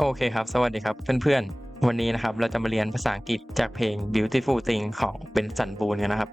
โอเคครับ สวัสดีครับเพื่อนๆ วันนี้นะครับ เราจะมาเรียนภาษาอังกฤษจากเพลง Beautiful Thing ของเป็นสันบูนกันนะครับ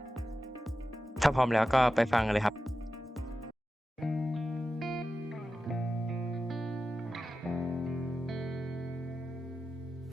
ถ้าพร้อมแล้วก็ไปฟังกันเลยครับ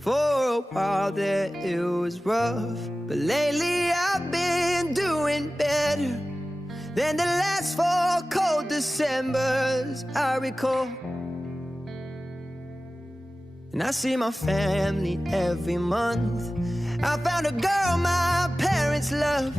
For a while there it was rough, but lately I've been doing better than the last four cold Decembers I recall. And I see my family every month. I found a girl my parents love.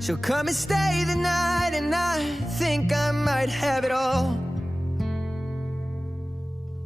She'll come and stay the night, and I think I might have it all.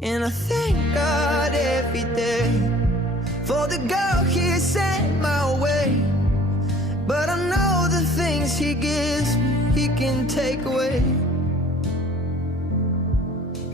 And I thank God every day for the girl He sent my way. But I know the things He gives me, He can take away.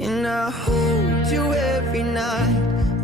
And I hold you every night,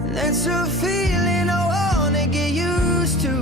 and that's a feeling I wanna get used to.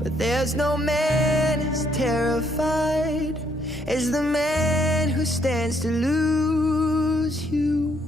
But there's no man as terrified as the man who stands to lose you.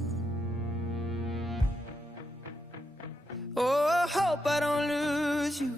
Oh, I hope I don't lose you.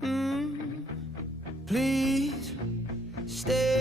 Mm, please stay.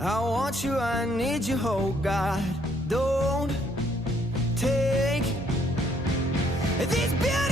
I want you, I need you, oh God. Don't take these beautiful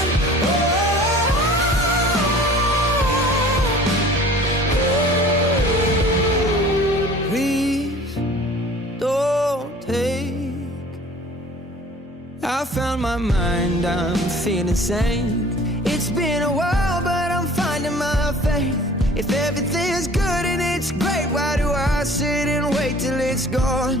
my mind, I'm feeling sane. It's been a while, but I'm finding my faith. If everything's good and it's great, why do I sit and wait till it's gone?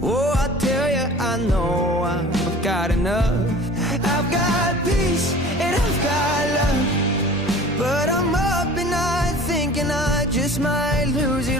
Oh, I tell you, I know I've got enough. I've got peace and I've got love. But I'm up and night thinking I just might lose it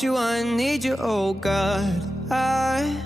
I want you, I need you, oh God. I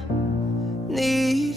need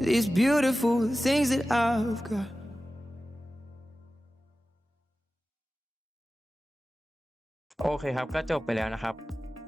these beautiful things that I've got. โอเคครับก็จบไปแล้วนะครับ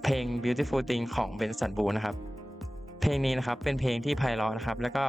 เพลง Beautiful Thing ของเบนสันบูนะครับ เพลงนี้นะครับเป็นเพลงที่ไพเราะนะครับ แล้วก็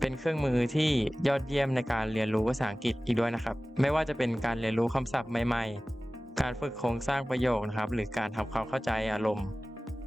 เป็นเครื่องมือที่ยอดเยี่ยมในการเรียนรู้ภาษาอังกฤษอีกด้วยนะครับ ไม่ว่าจะเป็นการเรียนรู้คำศัพท์ใหม่ๆ การฝึกโครงสร้างประโยคนะครับ หรือการทำความเข้าใจอารมณ์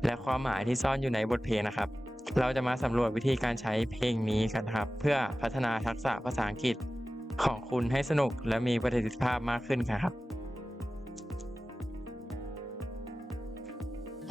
และความหมายที่ซ่อนอยู่ในบทเพลงนะครับ เราจะมาสำรวจวิธีการใช้เพลงนี้กันครับ เพื่อพัฒนาทักษะภาษาอังกฤษของคุณให้สนุกและมีประสิทธิภาพมากขึ้นครับ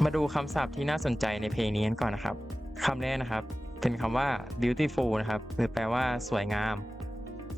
มาดูคำศัพท์ที่น่าสนใจในเพลงนี้กันก่อนนะครับคำแรกนะครับ เป็นคำว่า beautiful นะครับหรือแปลว่าสวยงาม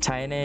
ใช้ใน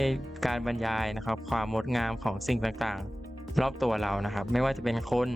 การบรรยายนะครับ ความงดงามของสิ่งต่างๆ รอบตัวเรานะครับ ไม่ว่าจะเป็นคน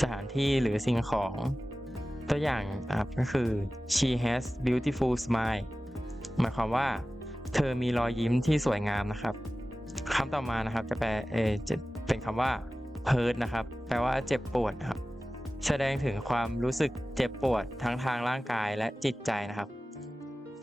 สถานที่หรือสิ่งของ ตัวอย่างครับก็คือ she has beautiful smile หมายความว่า เธอมีรอยยิ้มที่สวยงามนะครับคำต่อมานะครับจะแปลเอจะเป็นคำว่า hurt นะครับ แปลว่าเจ็บปวดนะครับ แสดงถึงความรู้สึกเจ็บปวดทั้งทางร่างกายและจิตใจนะครับ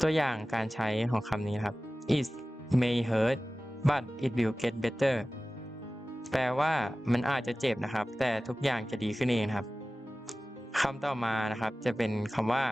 ตัวอย่างการใช้ของคำนี้ครับ it may hurt but it will get better แปลว่ามันอาจจะเจ็บนะครับ แต่ทุกอย่างจะดีขึ้นเองครับคำต่อมานะครับ จะเป็นคำว่า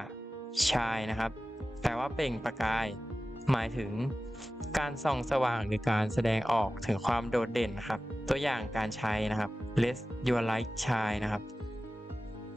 shine นะครับ แปลว่าเปล่งประกาย หมายถึง การส่องสว่างหรือการแสดงออกถึงความโดดเด่นนะครับ ตัวอย่างการใช้นะครับ let your light shine นะครับ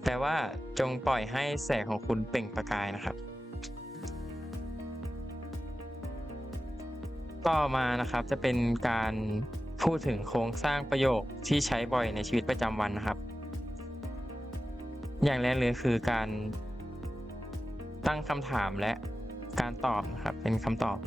แปลว่าจงปล่อยให้แสงของคุณเปล่งประกายนะครับ ต่อมานะครับจะเป็นการ พูดถึงโครงสร้างประโยคที่ใช้บ่อยในชีวิตประจำวันนะครับ อย่างแรกเลยคือการตั้งคำถามและการตอบนะครับเป็นคำตอบ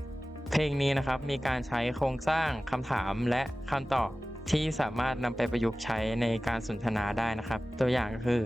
เพลงนี้นะครับมีการใช้โครงสร้างคำถามและคำตอบที่สามารถนำไปประยุกต์ใช้ในการสนทนาได้นะครับ ตัวอย่างก็คือ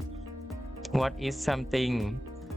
What is something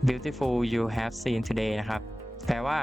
beautiful you have seen today นะครับ แปลว่า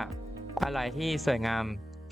อะไรที่สวยงาม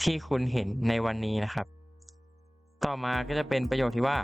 ที่คุณเห็นในวันนี้นะครับ ต่อมาก็จะเป็นประโยคที่ว่า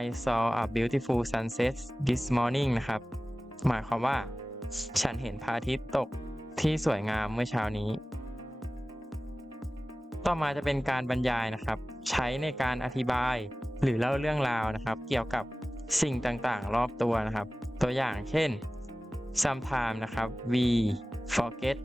I saw a beautiful sunset this morning นะครับ หมายความว่า ฉันเห็นพระอาทิตย์ตกที่สวยงามเมื่อเช้านี้ ต่อมาจะเป็นการบรรยายนะครับ ใช้ในการอธิบายหรือเล่าเรื่องราวนะครับ เกี่ยวกับสิ่งต่างๆ รอบตัวนะครับ ตัวอย่างเช่น sometimes นะครับ we forget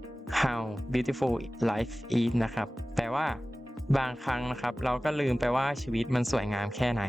how beautiful life is นะครับ แปลว่า บางครั้งนะครับ เราก็ลืมไปว่าชีวิตมันสวยงามแค่ไหน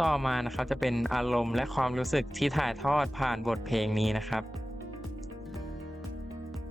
ต่อมานะครับจะเป็นอารมณ์และความรู้สึกที่ถ่ายทอดผ่านบทเพลงนี้นะครับ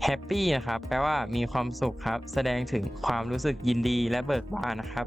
happy นะครับแปลว่ามีความสุขครับ แสดงถึงความรู้สึกยินดีและเบิกบานนะครับ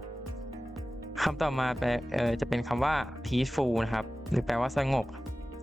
คำต่อมาแปลเออจะเป็นคำว่า peaceful นะครับ หรือแปลว่าสงบ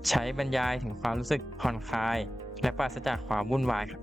ใช้บรรยายถึงความรู้สึกผ่อนคลาย และปราศจากความวุ่นวายครับ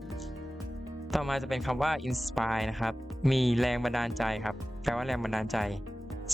ต่อมาจะเป็นคำว่า inspire นะครับ มีแรงบันดาลใจครับแปลว่าแรงบันดาลใจ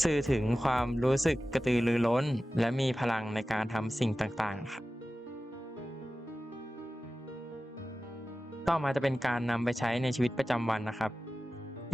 สื่อถึงความรู้สึกกระตือรือร้น และมีพลังในการทำสิ่งต่างๆครับต่อมาจะเป็นการนำไปใช้ในชีวิตประจำวันนะครับ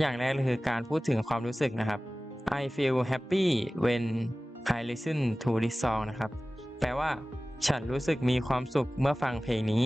อย่างแรกคือการพูดถึงความรู้สึกนะครับ I feel happy when I listen to this song นะครับ แปลว่า ฉันรู้สึกมีความสุขเมื่อฟังเพลงนี้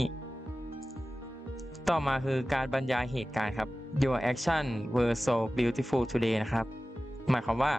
ต่อมาคือการบรรยายเหตุการณ์ครับ Your action were so beautiful today นะครับ หมายความว่า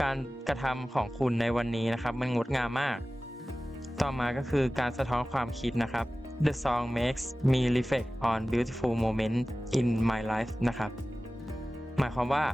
การกระทำของคุณในวันนี้นะครับ มันงดงามมาก ต่อมาก็คือการสะท้อนความคิดนะครับ The song makes me reflect on beautiful moments in my life นะครับ หมายความว่า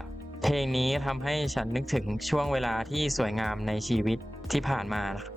เพลงนี้ทำให้ฉันนึกถึงช่วงเวลาที่สวยงามในชีวิตที่ผ่านมานะครับ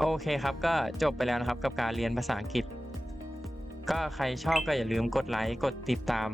โอเคครับ ก็จบไปแล้วนะครับกับการเรียนภาษาอังกฤษ ก็ใครชอบก็อย่าลืมกดไลค์กดติดตาม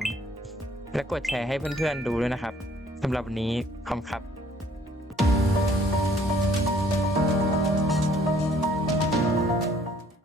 และกดแชร์ให้เพื่อนๆดูด้วยนะครับสำหรับวันนี้ขอบคุณครับ